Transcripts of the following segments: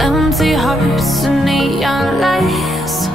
Empty hearts and neon lights.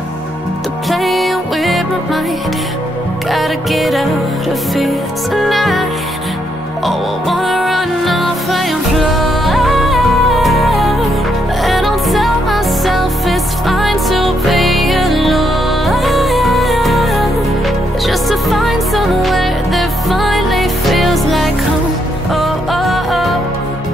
They're playing with my mind. Gotta get out of here tonight. Oh, I wanna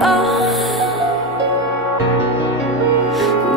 oh.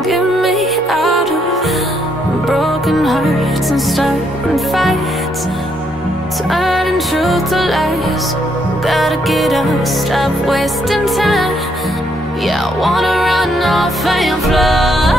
Get me out of broken hearts and starting fights, turning truth to lies. Gotta get up, stop wasting time. Yeah, I wanna run off and fly.